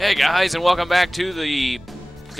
Hey guys, and welcome back to the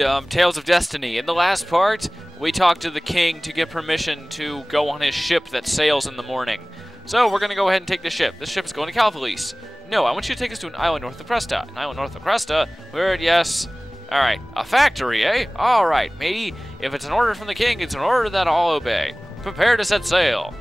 um, Tales of Destiny. In the last part, we talked to the king to get permission to go on his ship that sails in the morning. So we're gonna go ahead and take the ship. This ship is going to Calvalis. No, I want you to take us to an island north of Cresta. An island north of Cresta? Word, yes. Alright, a factory, eh? Alright, matey. If it's an order from the king, it's an order that I'll obey. Prepare to set sail.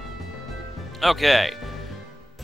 Okay.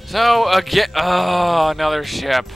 So, again, oh, another ship.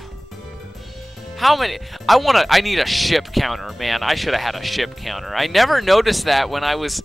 How many? I want to. I need a ship counter, man. I should have had a ship counter. I never noticed that when I was.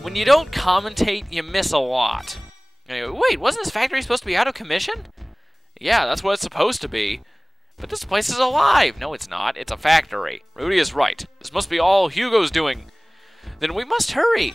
When you don't commentate, you miss a lot. Anyway, wait, wasn't this factory supposed to be out of commission? Yeah, that's what it's supposed to be. But this place is alive. No, it's not. It's a factory. Rutee is right. This must be all Hugo's doing. Then we must hurry.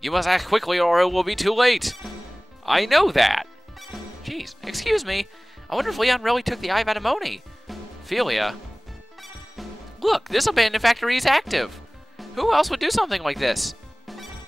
You must act quickly or it will be too late. I know that. Jeez, excuse me. I wonder if Leon really took the Eye of Atamone. Ophelia. Look, this abandoned factory is active. Who else would do something like this?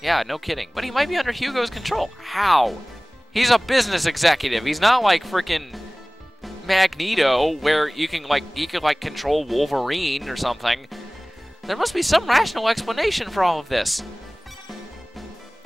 Yeah, no kidding. But he might be under Hugo's control. How? He's a business executive. He's not like freaking Magneto, where you can like you can like control Wolverine or something. There must be some rational explanation for all of this.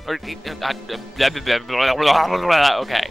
Or uh, okay.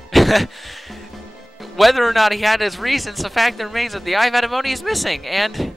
Whether or not he had his reasons, the fact remains that the Eye of Atamone is missing, and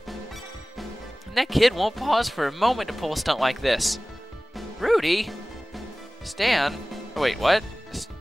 that kid won't pause for a moment to pull a stunt like this. Rutee? Stahn? Oh, wait, what?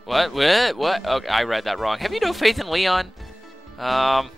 What? What? What? Okay, I read that wrong. Have you no faith in Leon? Um,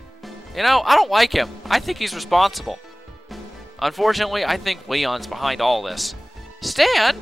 you know, I don't like him. I think he's responsible. Unfortunately, I think Leon's behind all this. Stahn?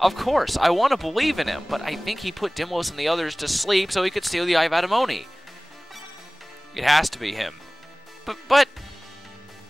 Of course, I want to believe in him, but I think he put Dymlos and the others to sleep so he could steal the Eye of Atamone. It has to be him. But, but,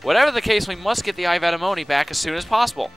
whatever the case, we must get the Atamone back as soon as possible.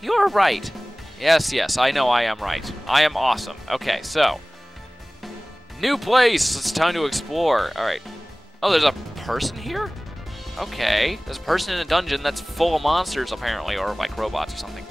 You're right. Yes, yes, I know I am right. I am awesome. Okay, so. New place! It's time to explore. Alright. Oh, there's a person here? Okay. There's a person in a dungeon that's full of monsters, apparently, or like robots or something.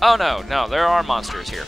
Oh, no, no, there are monsters here.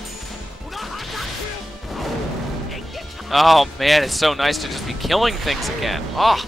Oh, man, it's so nice to just be killing things again. Oh,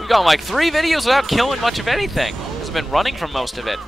we've gone like three videos without killing much of anything. I've been running from most of it.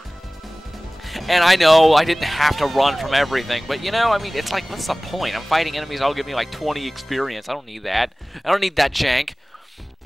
And I know I didn't have to run from everything, but you know, I mean, it's like, what's the point? I'm fighting enemies that'll give me like 20 experience. I don't need that. I don't need that jank.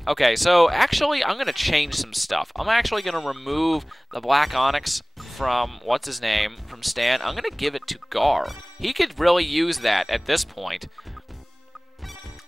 Okay, so actually, I'm going to change some stuff. I'm actually going to remove the Black Onyx from, what's his name, from Stahn. I'm going to give it to Garr. He could really use that at this point.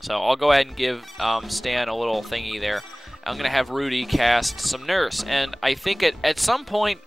So I'll go ahead and give um, Stahn a little thingy there. I'm going to have Rutee cast some Nurse. And I think at, at some point,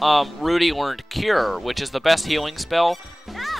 um, Rutee learned Cure, which is the best healing spell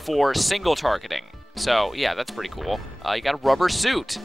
for single targeting. So, yeah, that's pretty cool. Uh, you got a rubber suit.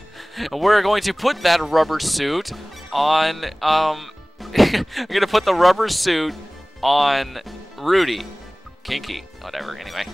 we're going to put that rubber suit on... Um, I'm going to put the rubber suit on Rutee. Kinky. Whatever, anyway.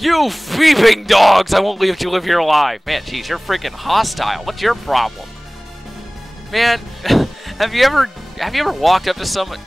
You thieving dogs! I won't leave you live here alive. Man, jeez, you're freaking hostile. What's your problem? Man, have you ever have you ever walked up to someone?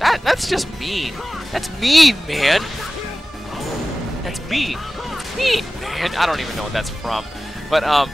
That that's just mean. That's mean, man. That's mean. It's mean, man. I don't even know what that's from. But um,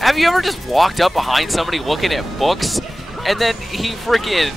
have you ever just walked up behind somebody looking at books, and then he freaking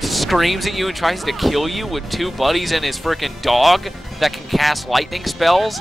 screams at you and tries to kill you with two buddies and his freaking dog that can cast lightning spells?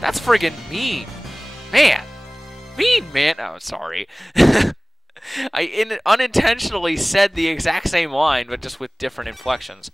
That's friggin' mean. Man. Mean, man. Oh, sorry. I in, unintentionally said the exact same line, but just with different inflections.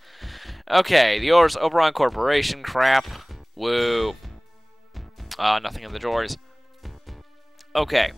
Okay, the Ors Oberon Corporation crap. Woo. Uh, nothing in the drawers. Okay.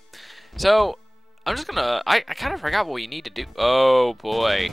So, I'm just gonna... I, I kind of forgot what we need to do. Oh, boy.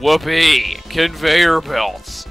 Whoopee! Conveyor belts.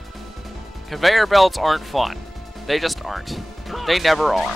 Conveyor belts aren't fun. They just aren't. They never are.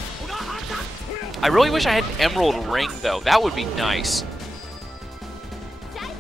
I really wish I had an emerald ring, though. That would be nice.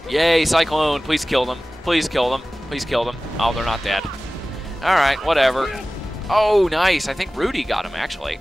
Yay, Cyclone. Please kill them. Please kill them. Please kill them. Oh, they're not dead. Alright, whatever. Oh, nice. I think Rutee got him, actually.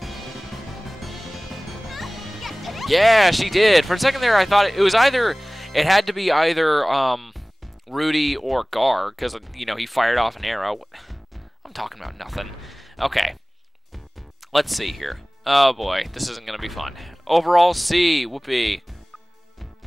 Yeah, she did. For a second there, I thought it was either... It had to be either um, Rutee or Garr, because, you know, he fired off an arrow. I'm talking about nothing. Okay. Let's see here. Oh, boy. This isn't to be fun. Overall, C. Whoopee.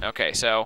Okay, so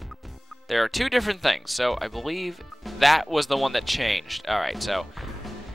there are two different things. So I believe that was the one that changed. All right, so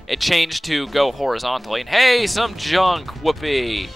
it changed to go horizontally. And hey, some junk, whoopee.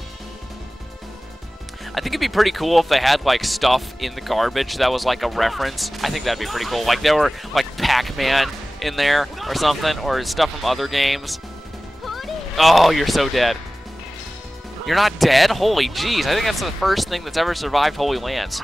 I think it'd be pretty cool if they had like stuff in the garbage that was like a reference. I think that'd be pretty cool. Like there were like Pac-Man in there or something, or stuff from other games. Oh, you're so dead. You're not dead? Holy jeez, I think that's the first thing that's ever survived Holy Lance.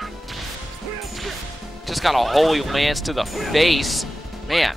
Just got a Holy Lance to the face. Man.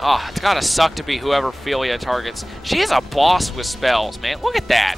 Oh, it's gotta suck to be whoever Philia targets. She is a boss with spells, man. Look at that.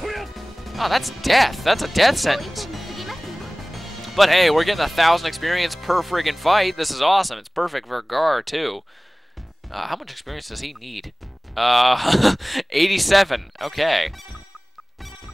Oh, that's death. That's a death sentence. But hey, we're getting a thousand experience per friggin' fight. This is awesome. It's perfect for Garr, too. Uh, how much experience does he need? Uh, 87. Okay.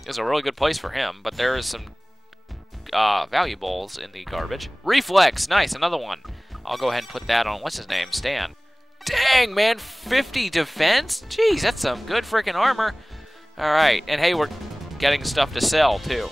It's a really good place for him, but there is some uh, valuables in the garbage. Reflex. Nice. Another one. I'll go ahead and put that on. What's his name? Stahn. Dang, man. 50 defense? Jeez, that's some good freaking armor. All right. And hey, we're getting stuff to sell, too.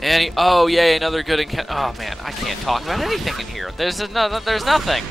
And he, oh yay, another good encounter. Oh man, I can't talk about anything in here. There's no, there's nothing.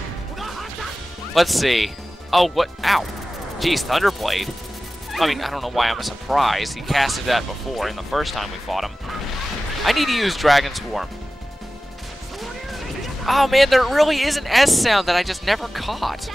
Let's see. Oh, what? Ow. Jeez, Thunderblade. I mean, I don't know why I'm surprised. He casted that before in the first time we fought him. I need to use Dragon Swarm. Oh man, there really is an S sound that I just never caught.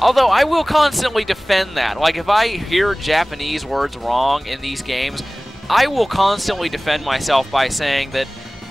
Although I will constantly defend that. Like if I hear Japanese words wrong in these games, I will constantly defend myself by saying that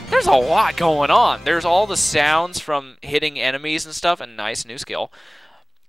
there's a lot going on. There's all the sounds from hitting enemies and stuff, and nice new skill.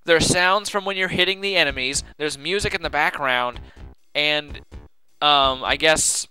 There's sounds from when you're hitting the enemies. There's music in the background, and um, I guess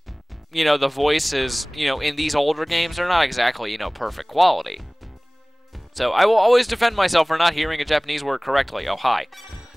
you know the voices. You know, in these older games, they're not exactly you know perfect quality. So I will always defend myself for not hearing a Japanese word correctly. Oh hi.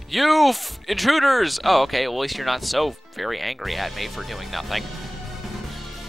You intruders! Oh, okay, well, at least you're not so very angry at me for doing nothing.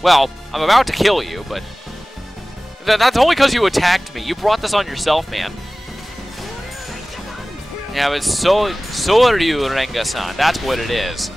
Well, I'm about to kill you, but... Th that's only because you attacked me. You brought this on yourself, man. Yeah, it's so Soryu Renga-san. That's what it is.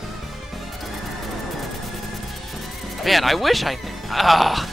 Man, I wish I... Ah,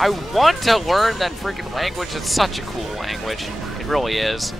I want to learn that freaking language. It's such a cool language. It really is.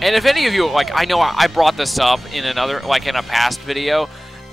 And if any of you, like, I know I brought this up in another, like, in a past video.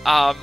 Um,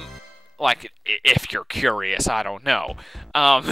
like, if you're curious, I don't know. Um,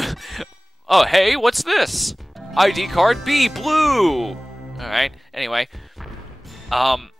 oh, hey, what's this? ID card B, blue. All right, anyway. Um,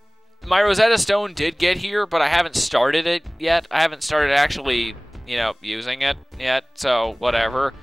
my Rosetta Stone did get here, but I haven't started it yet. I haven't started actually, you know, using it yet, so whatever.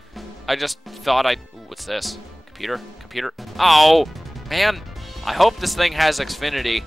I just thought I'd... Ooh, what's this? Computer? Computer? Oh, man. I hope this thing has Xfinity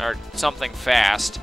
or something fast.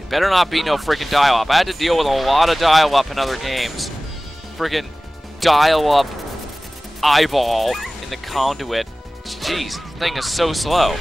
It better not be no freaking dial-up. I had to deal with a lot of dial-up in other games. Freaking dial-up eyeball in the conduit. Jeez, thing is so slow.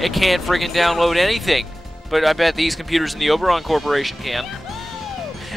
It can't freaking download anything. But I bet these computers in the Oberon Corporation can.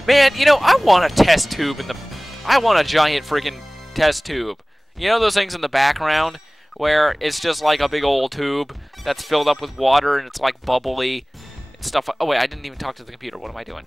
Man, you know, I want a test tube in the... I want a giant freaking test tube. You know those things in the background where it's just like a big old tube that's filled up with water and it's like bubbly and stuff. Oh wait, I didn't even talk to the computer. What am I doing?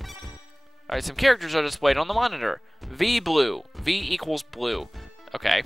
All right, some characters are displayed on the monitor. V blue. V equals blue. Okay.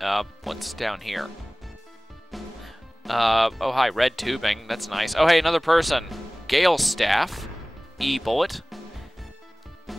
Uh, what's down here? Uh, oh hi, red tubing. That's nice. Oh hey, another person. Gale staff. E bullet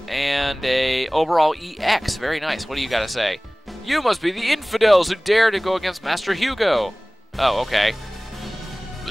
and a overall EX. Very nice. What do you got to say? You must be the infidels who dare to go against Master Hugo. Oh, okay.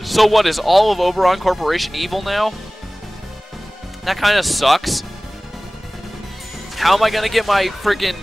So what, is all of Oberon Corporation evil now? That kind of sucks. How am I going to get my friggin'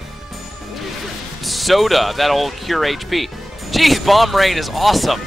soda that'll cure HP? Jeez, Bomb Rain is awesome.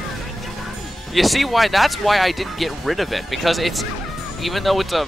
You see why? That's why I didn't get rid of it. Because it's, even though it's a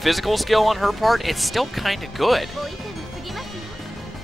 physical skill on her part, it's still kind of good.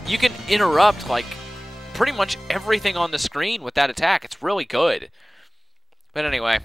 You can interrupt, like, pretty much everything on the screen with that attack. It's really good. But anyway,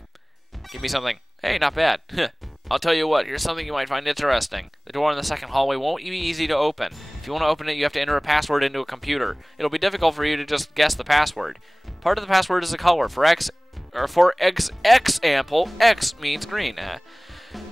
give me something. Hey, not bad. I'll tell you what, here's something you might find interesting. The door in the second hallway won't be easy to open. If you want to open it, you have to enter a password into a computer. It'll be difficult for you to just guess the password. Part of the password is a color. For X, or for X, X ample, X means green. Uh,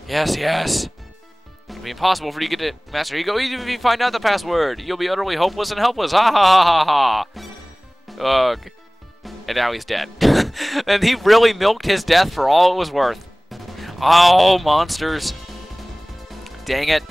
Yes, yes. It'll be impossible for you to get Master Hugo even if you find out the password. You'll be utterly hopeless and helpless. Ha ha ha ha ha. Ugh. And now he's dead. and he really milked his death for all it was worth. Oh, monsters. Dang it.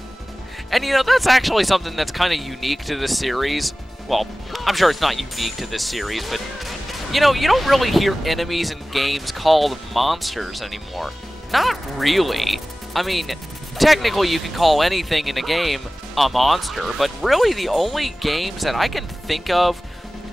And you know, that's actually something that's kind of unique to this series. Well, I'm sure it's not unique to this series, but you know, you don't really hear enemies in games called monsters anymore. Not really. I mean, technically you can call anything in a game a monster, but really the only games that I can think of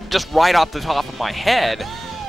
just right off the top of my head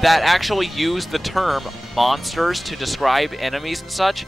that actually use the term monsters to describe enemies and such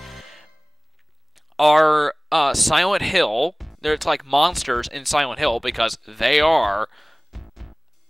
are uh, Silent Hill. There's like monsters in Silent Hill because they are.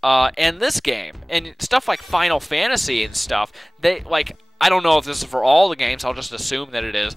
Uh, and this game and stuff like Final Fantasy and stuff. They like I don't know if this is for all the games. I'll just assume that it is.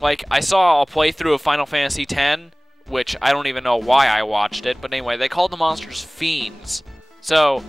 Like I saw a playthrough of Final Fantasy X, which I don't even know why I watched it. But anyway, they called the monsters fiends. So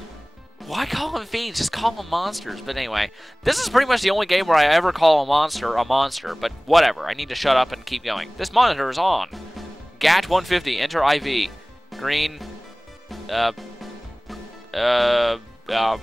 why call them fiends? Just call them monsters. But anyway, this is pretty much the only game where I ever call a monster a monster. But whatever, I need to shut up and keep going. This monitor is on. GAT 150, enter IV. Green, uh, uh, um,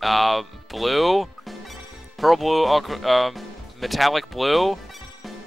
uh, blue, pearl blue, um, metallic blue,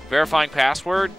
verifying password.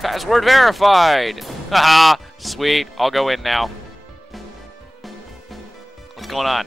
Password verified! Haha, sweet, I'll go in now. What's going on?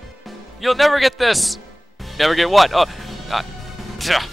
You'll never get this! Never get what? Oh, uh,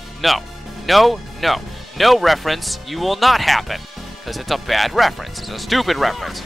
no. No, no. No reference. You will not happen. Because it's a bad reference. It's a stupid reference.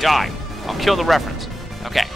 Die. I'll kill the reference. Okay.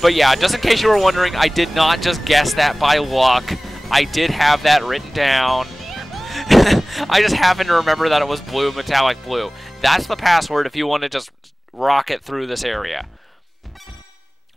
But yeah, just in case you were wondering, I did not just guess that by luck. I did have that written down. I just happened to remember that it was blue, metallic blue. That's the password if you want to just rocket through this area.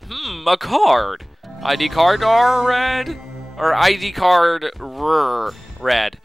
Hmm, a card. ID card R red? Or ID card R red.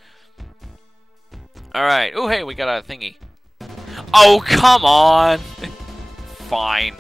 Alright. Oh, hey, we got a thingy. Oh, come on! fine.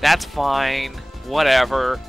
That's fine. Whatever.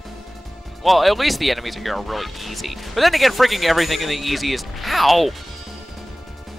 Well, at least the enemies here are really easy. But then again, freaking everything in the easy is... Ow!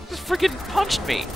Just freaking punched me.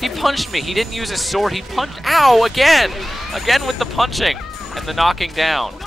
He punched me. He didn't use his sword. He punched... Ow! Again! Again with the punching and the knocking down.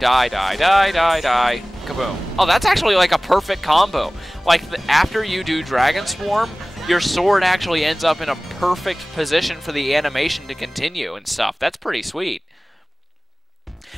Die, die, die, die, die. Kaboom. Oh, that's actually like a perfect combo. Like, after you do Dragon Swarm, your sword actually ends up in a perfect position for the animation to continue and stuff. That's pretty sweet.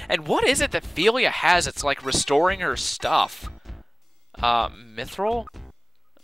And what is it that Philia has? It's like restoring her stuff. Uh, Mithril?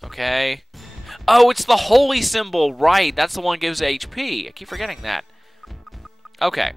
Okay. Oh, it's the holy symbol, right. That's the one gives HP. I keep forgetting that. Okay.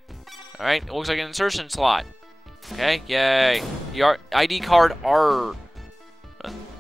Alright, it looks like an insertion slot. Okay, yay. The ID card R.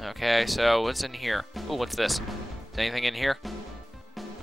Okay, so what's in here? Oh, what's this? Is anything in here?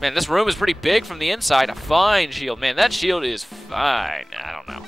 Man, this room is pretty big from the inside. A fine shield. Man, that shield is fine. I don't know.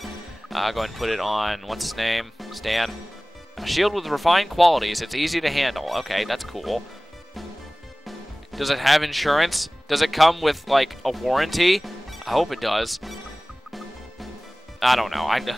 I'll go ahead and put it on, what's his name? Stahn. A shield with refined qualities. It's easy to handle. Okay, that's cool. Does it have insurance? Does it come with, like, a warranty? I hope it does. I don't know. I.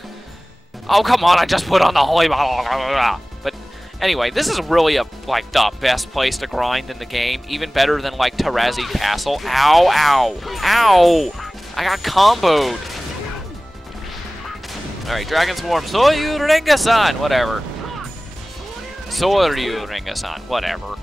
Oh come on! I just put on the holy. But anyway, this is really a like the best place to grind in the game. Even better than like Tarazi Castle. Ow! Ow! Ow! I got comboed. All right, Dragon Swarm. Soyu Renga-san. Whatever. Soyu Renga-san. Whatever.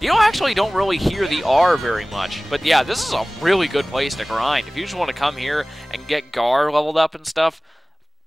You don't actually don't really hear the R very much. But yeah, this is a really good place to grind. If you just want to come here and get Garr leveled up and stuff,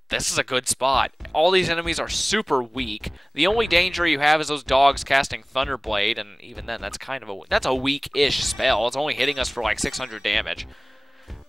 this is a good spot. All these enemies are super weak. The only danger you have is those dogs casting Thunderblade, and even then, that's kind of a that's a weak-ish spell. It's only hitting us for like 600 damage.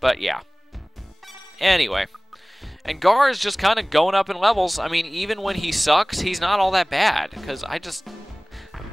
But yeah. Anyway. And Garr is just kind of going up in levels. I mean, even when he sucks, he's not all that bad. Because I just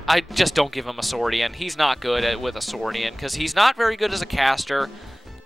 I just don't give him a Swordian. He's not good at with a Swordian because he's not very good as a caster,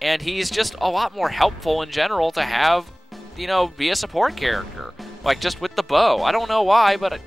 and he's just a lot more helpful in general to have, you know, be a support character. Like just with the bow. I don't know why, but I,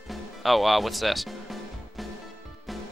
oh, uh, what's this?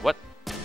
What?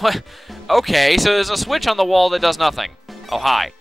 What? Okay, so there's a switch on the wall that does nothing. Oh, hi.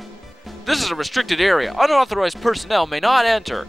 This is a restricted area. Unauthorized personnel may not enter.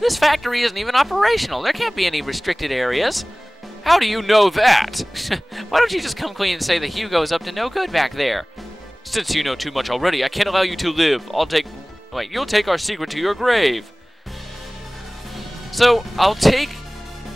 This factory isn't even operational. There can't be any restricted areas. How do you know that? Why don't you just come clean and say that Hugo's up to no good back there? Since you know too much already, I can't allow you to live. I'll take... Wait, you'll take our secret to your grave. So, I'll take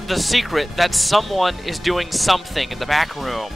the secret that someone is doing something in the back room.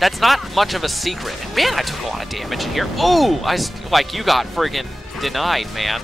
That's not much of a secret. Man, I took a lot of damage in here. Ooh, I, like, you got friggin' denied, man.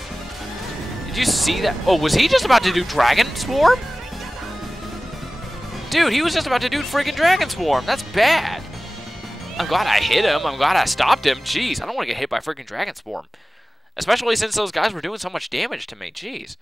Did you see that? Oh, was he just about to do Dragon Swarm? Dude, he was just about to do friggin' Dragon Swarm. That's bad. I'm glad I hit him. I'm glad I stopped him. Jeez, I don't want to get hit by friggin' Dragon Swarm. Especially since those guys were doing so much damage to me. Jeez.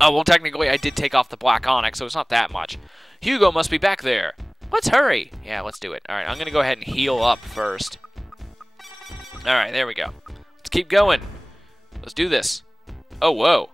Oh, well, technically, I did take off the Black Onyx, so it's not that much. Hugo must be back there. Let's hurry. Yeah, let's do it. All right, I'm going to go ahead and heal up first. All right, there we go. Let's keep going. Let's do this. Oh, whoa.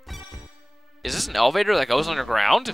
Is this an elevator that goes underground?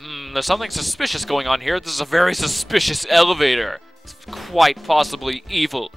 Hmm, there's something suspicious going on here. This is a very suspicious elevator. It's quite possibly evil.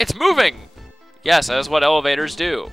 It's moving! Yes, that's what elevators do.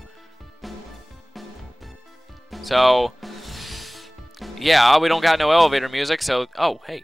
So, yeah, we don't got no elevator music, so... Oh, hey.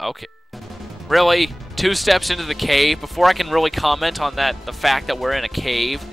Okay. Really? Two steps into the cave before I can really comment on that, the fact that we're in a cave.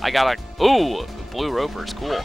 I got a... Ooh, blue ropers. Cool.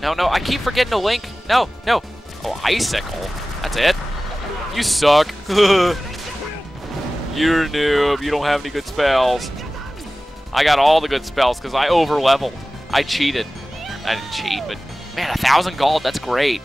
No, no, I keep forgetting to link. No, no. Oh, icicle. That's it. You suck. You're noob. You don't have any good spells. I got all the good spells because I over-leveled. I cheated. I didn't cheat, but man, a thousand gold, that's great.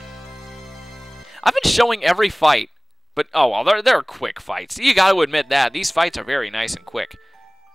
I've been showing every fight, but oh well, they're, they're quick fights. You got to admit that. These fights are very nice and quick.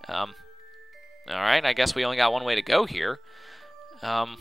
Um, all right, I guess we only got one way to go here. Um,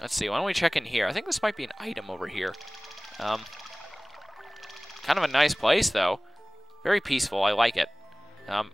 let's see, why don't we check in here? I think this might be an item over here. Um, kind of a nice place, though. Very peaceful, I like it. Um,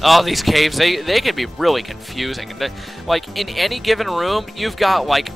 Oh, these caves, they, they can be really confusing. Like, in any given room, you've got, like,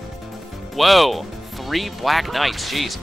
whoa, three Black Knights, jeez.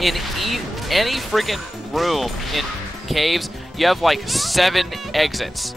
In e any freaking room in caves, you have, like, seven exits.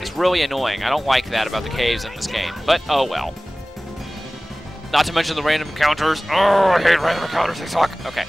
It's really annoying. I don't like that about the caves in this game, but oh well. Not to mention the random encounters. Oh, I hate random encounters, they suck. Okay.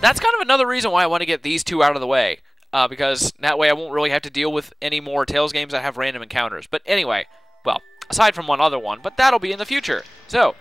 That's kind of another reason why I want to get these two out of the way uh, because that way I won't really have to deal with any more Tales games that have random encounters. But anyway, well, aside from one other one, but that'll be in the future. So,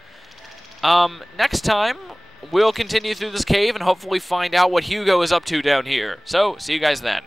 um, next time, we'll continue through this cave and hopefully find out what Hugo is up to down here. So, see you guys then.